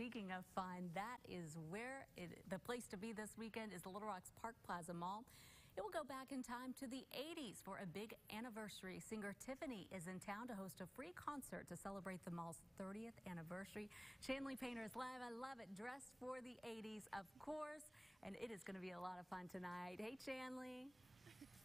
speaking of fun, that is where it, the place to be this weekend is the Little Rocks Park Plaza Mall. It will go back in time to the 80s for a big anniversary. Singer Tiffany is in town to host a free concert to celebrate the mall's 30th anniversary. Shanley Painter is live. I love it. Dressed for the 80s, of course. And it is going to be a lot of fun tonight. Hey, Shanley.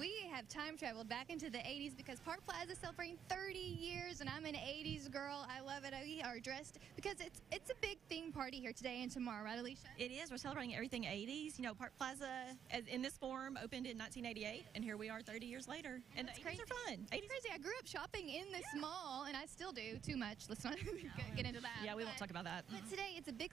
We have time traveled back into the 80s because Park Plaza is celebrating 30 years, and I'm an 80s girl. Love it. We are dressed because it's it's a big theme party here today and tomorrow, right, Alicia? It is. We're celebrating everything 80s. You know, Park Plaza as, in this form opened in 1988, and here we are 30 years later. And That's the 80s crazy. are fun. 80s Crazy. I grew up shopping in this mall, and I still do. Too much. Let's not get into that. Yeah, we won't talk about that. But today it's a big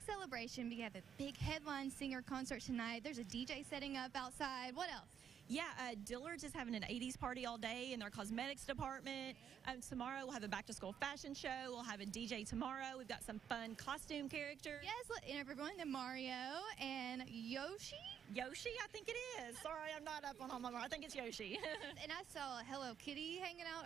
celebration. We have a big headline singer concert tonight. There's a DJ setting up outside. What else? Yeah, uh, Dillard's is having an 80s party all day in their cosmetics department. Um, tomorrow we'll have a back to school fashion show. We'll have a DJ tomorrow. We've got some fun costume characters. Yes, and everyone, the Mario and Yoshi. Yoshi, I think it is. Sorry, I'm not up on all my. I think it's Yoshi. And I saw a Hello Kitty hanging out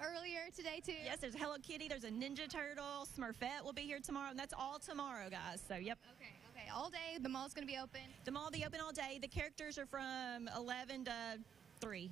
earlier today too. yes, there's Hello Kitty. There's a Ninja Turtle. Smurfette will be here tomorrow, and that's all tomorrow, guys. So, yep. Okay, All day the mall's gonna be open. The mall will be open all day. The characters are from 11 to 3.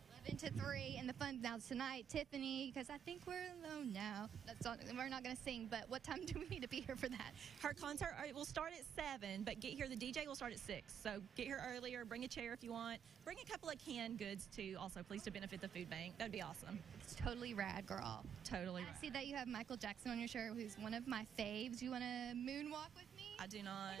11 to 3 and the fun now tonight tiffany because i think we're alone now that's not, we're not going to sing but what time do we need to be here for that Her concert uh, will start at 7, but get here. The DJ will start at 6. So get here earlier. Bring a chair if you want. Bring a couple of canned goods, too, also, please, to benefit the food bank. That'd be awesome. it's totally rad girl Totally. i right. see that you have michael jackson on your shirt who's one of my faves you want to moonwalk with me I do not.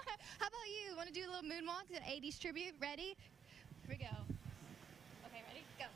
how about you? Want to do a little moonwalk the 80s tribute? Ready? Here we go. Okay ready? Go.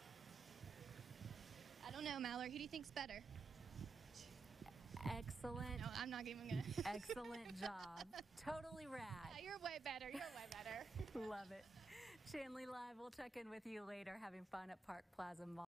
I don't know mallory. Who do you think's better? Excellent, no i'm not even gonna. Excellent job. Totally rad. you're way better. You're way better. Love it. Shanley Live, we'll check in with you later having fun at Park Plaza Mall.